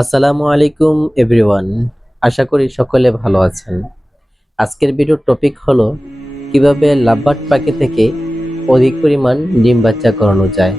আসসালামু আলাইকুম, এভরিওয়ান। আশা করি সকলে ভালো আছেন। আজকের ভিডিওর টপিক হলো, কীভাবে লাভবার্ড পাখি থেকে অধিক পরিমাণ ডিম বাচ্চা করানো যায়।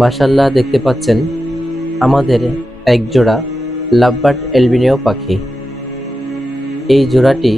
মাশাল্লাহ দেখতে পাচ্ছেন, আমাদের এক জোড়া লাভবার্ড এলবিনিও পাখি। এই জোড়াটি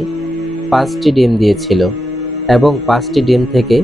পাঁচটি ডিম দিয়েছিল এবং পাঁচটি ডিম থেকে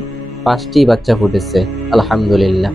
পাঁচটি বাচ্চা ফুটেছে, আলহামদুলিল্লাহ।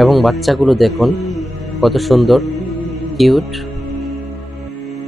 এবং বাচ্চাগুলো দেখুন, কত সুন্দর কিউট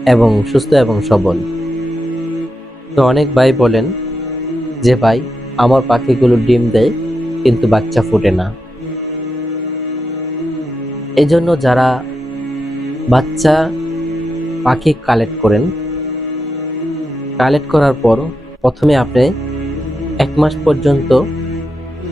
এবং সুস্থ এবং সবল। তো অনেক ভাই বলেন যে, ভাই, আমার পাখিগুলো ডিম দেয়, কিন্তু বাচ্চা ফোটে না। এই জন্য যারা বাচ্চা পাখি কালেক্ট করেন কালেক্ট করার পর প্রথমে আপনি এক মাস পর্যন্ত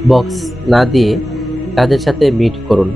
বক্স না দিয়ে তাদের সাথে মিট করুন।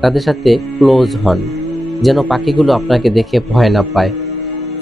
তাদের সাথে ক্লোজ হন। যেন পাখিগুলো আপনাকে দেখে ভয় না পায়।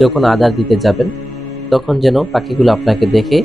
যখন আদার দিতে যাবেন, তখন যেন পাখিগুলো আপনাকে দেখে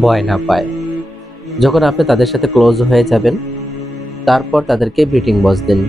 ভয় না পায়। যখন আপনি তাদের সাথে ক্লোজ হয়ে যাবেন, তারপর তাদেরকে ব্রিটিং বস দিন।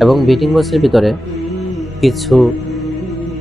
এবং ব্রিটিং বসের ভিতরে কিছু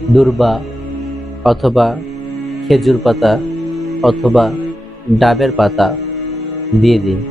দুর্বা অথবা খেজুর পাতা অথবা ডাবের পাতা দিয়ে দিন,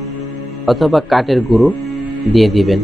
অথবা কাঠের গুঁড়ো দিয়ে দিবেন।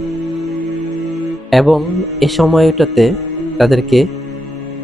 এবং এ সময়টাতে তাদেরকে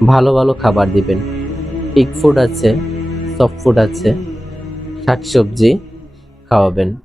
ভালো ভালো খাবার দিবেন। পিক ফুড আছে সফট ফুড আছে শাকসবজি খাওয়াবেন।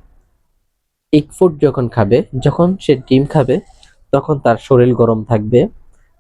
পিক ফুড যখন খাবে, যখন সে ডিম খাবে, তখন তার শরীর গরম থাকবে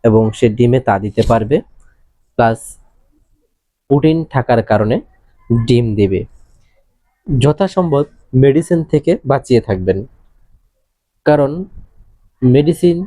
এবং সে ডিমে তা দিতে পারবে। প্লাস প্রোটিন থাকার কারণে ডিম দেবে। যথাসম্ভব মেডিসিন থেকে বাঁচিয়ে থাকবেন। কারণ মেডিসিন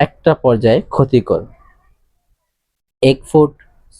একটা পর্যায়ে ক্ষতিকর। এগ ফুড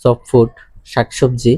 সফট ফুড শাকসবজি,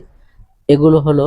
এগুলো হলো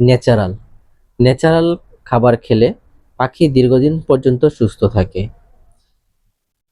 ন্যাচারাল ন্যাচারাল খাবার খেলে পাখি দীর্ঘদিন পর্যন্ত সুস্থ থাকে।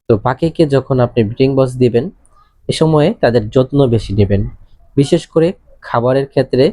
তো পাখিকে যখন আপনি ব্রিডিং বক্স দিবেন, এ সময়ে তাদের যত্ন বেশি নেবেন। বিশেষ করে খাবারের ক্ষেত্রে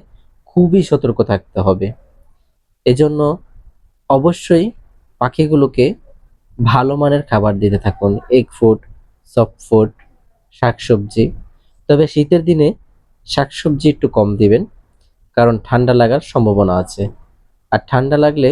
খুবই সতর্ক থাকতে হবে। এজন্য অবশ্যই পাখিগুলোকে ভালো মানের খাবার দিতে থাকুন। এগ ফুড সফট ফুড শাকসবজি। তবে শীতের দিনে শাকসবজি একটু কম দিবেন, কারণ ঠান্ডা লাগার সম্ভাবনা আছে। আর ঠান্ডা লাগলে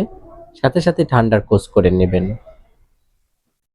সাথে সাথে ঠান্ডার কোর্স করে নেবেন।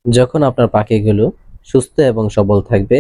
যখন আপনার পাখিগুলো সুস্থ এবং সবল থাকবে,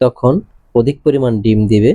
তখন অধিক পরিমাণ ডিম দিবে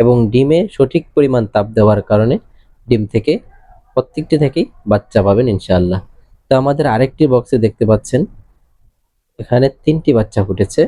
এবং ডিমে সঠিক পরিমাণ তাপ দেওয়ার কারণে ডিম থেকে, প্রত্যেকটি থেকেই বাচ্চা পাবেন ইনশাআল্লাহ। তো আমাদের আরেকটি বক্সে দেখতে পাচ্ছেন এখানে তিনটি বাচ্চা ফুটেছে,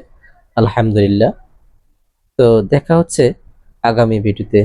আলহামদুলিল্লাহ। তো দেখা হচ্ছে আগামী ভিডিওতে।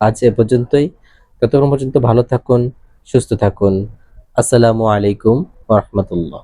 আজ এ পর্যন্তই। ততক্ষণ পর্যন্ত ভালো থাকুন, সুস্থ থাকুন। আসসালামু আলাইকুম রহমতুল্লাহ।